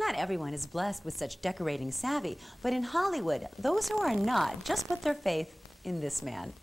Not everyone is blessed with such decorating savvy, but in Hollywood, those who are not just put their faith in this man.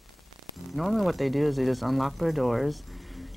Normally what they do is they just unlock their doors,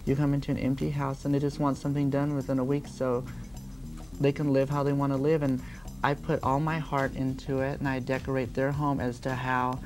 you come into an empty house and they just want something done within a week so they can live how they want to live. And I put all my heart into it and I decorate their home as to how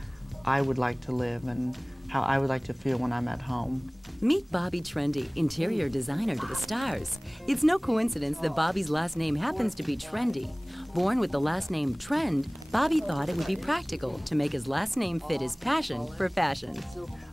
I would like to live. And how I would like to feel when I'm at home. Meet Bobby Trendy, interior designer to the stars. It's no coincidence that Bobby's last name happens to be Trendy. Born with the last name Trend, Bobby thought it would be practical to make his last name fit his passion for fashion.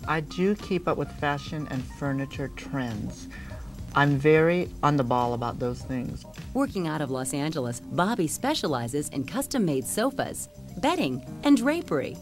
I do keep up with fashion and furniture trends. I'm very on the ball about those things. Working out of Los Angeles, Bobby specializes in custom made sofas, bedding, and drapery.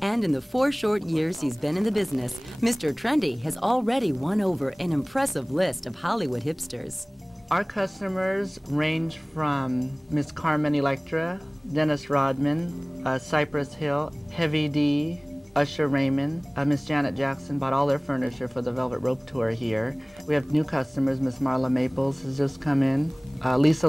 And in the four short years he's been in the business, Mr. Trendy has already won over an impressive list of Hollywood hipsters. Our customers range from Miss Carmen Electra, Dennis Rodman, uh, Cypress Hill, Heavy D, Usher Raymond, uh, Miss Janet Jackson bought all their furniture for the Velvet Rope Tour here. We have new customers. Miss Marla Maples has just come in. Uh, Lisa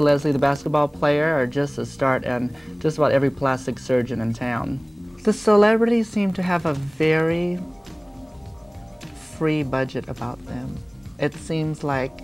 Leslie, the basketball player, are just a start, and just about every plastic surgeon in town. The celebrities seem to have a very free budget about them. It seems like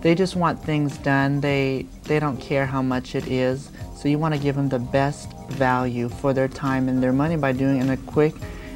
they just want things done. They they don't care how much it is. So you want to give them the best value for their time and their money by doing it in a quick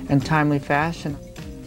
and timely fashion.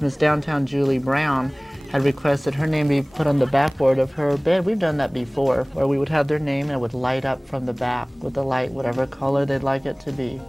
Miss Downtown Julie Brown had requested her name be put on the backboard of her bed. We've done that before, where we would have their name and it would light up from the back with the light, whatever color they'd like it to be.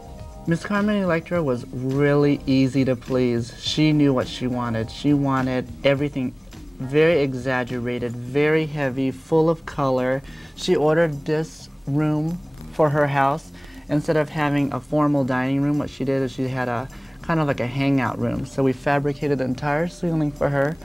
Miss Carmen Electra was really easy to please. She knew what she wanted. She wanted everything very exaggerated, very heavy, full of color. She ordered this room for her house. Instead of having a formal dining room, what she did is she had a kind of like a hangout room. So we fabricated the entire ceiling for her,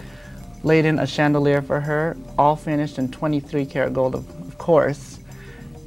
laid in a chandelier for her, all finished in 23 karat gold, of course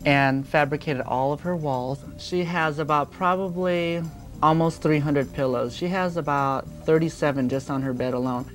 and fabricated all of her walls. She has about probably almost 300 pillows. She has about 37 just on her bed alone.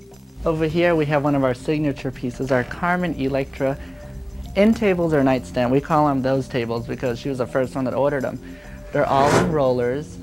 Over here we have one of our signature pieces, our Carmen Electra end tables or nightstand. We call them those tables because she was the first one that ordered them. They're all in rollers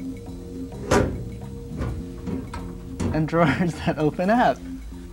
and drawers that open up.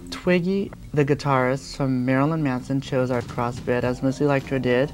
Twiggy, the guitarist from Marilyn Manson, chose our crossbed as Miss Electra did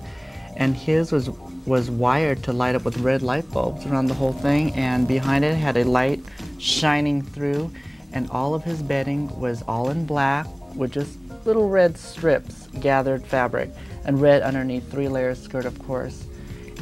and his was was wired to light up with red light bulbs around the whole thing and behind it had a light shining through and all of his bedding was all in black with just little red strips gathered fabric and red underneath three layers skirt of course.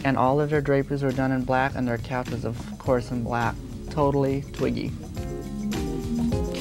And all of their draperies were done in black and their couch was of course in black. Totally twiggy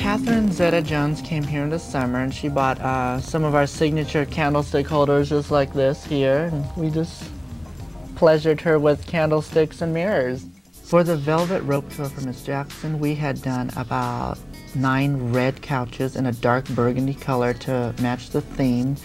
Catherine Zeta Jones came here in the summer and she bought uh, some of our signature candlestick holders just like this here. And we just pleasured her with candlesticks and mirrors. For the Velvet Rope Tour for Miss Jackson, we had done about nine red couches in a dark burgundy color to match the theme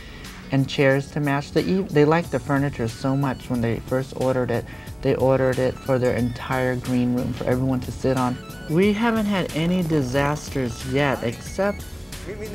and chairs to match the e they liked the furniture so much when they first ordered it they ordered it for their entire green room for everyone to sit on we haven't had any disasters yet, except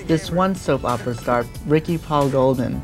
this one soap opera star, Ricky Paull Goldin.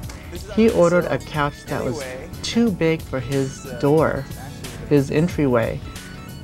He ordered a couch that was too big for his door, his entryway.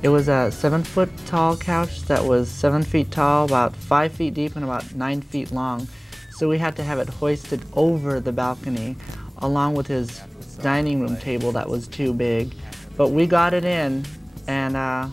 It was a seven foot tall couch that was seven feet tall, about five feet deep, and about nine feet long. So we had to have it hoisted over the balcony along with his dining room table that was too big. But we got it in, and uh,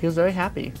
he was very happy.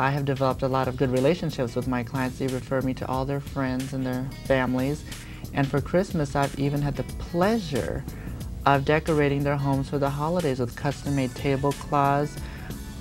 I have developed a lot of good relationships with my clients. They refer me to all their friends and their families. And for Christmas, I've even had the pleasure of decorating their homes for the holidays with custom-made tablecloths,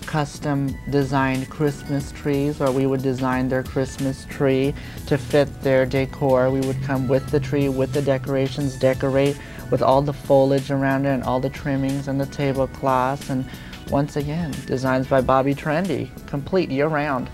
custom designed Christmas trees, or we would design their Christmas tree to fit their decor. We would come with the tree, with the decorations, decorate with all the foliage around it and all the trimmings and the tablecloths and once again, designs by Bobby Trendy, complete year-round.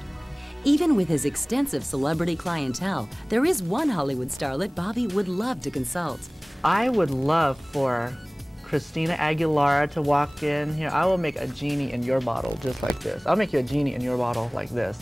Even with his extensive celebrity clientele, there is one Hollywood starlet Bobby would love to consult. I would love for Christina Aguilera to walk in here. I will make a genie in your bottle just like this. I'll make you a genie in your bottle like this.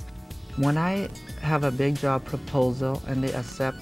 When I have a big job proposal and they accept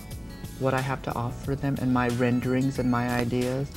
what I have to offer them and my renderings and my ideas,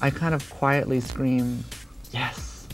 I kind of quietly scream, yes,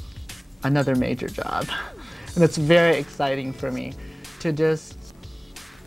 another major job. And it's very exciting for me to just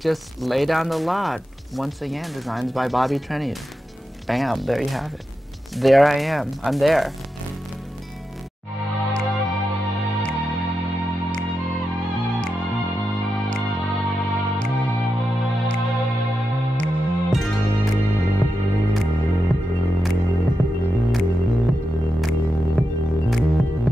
just lay down the lot. Once again, designs by Bobby Trendy. Bam, there you have it. There I am. I'm there.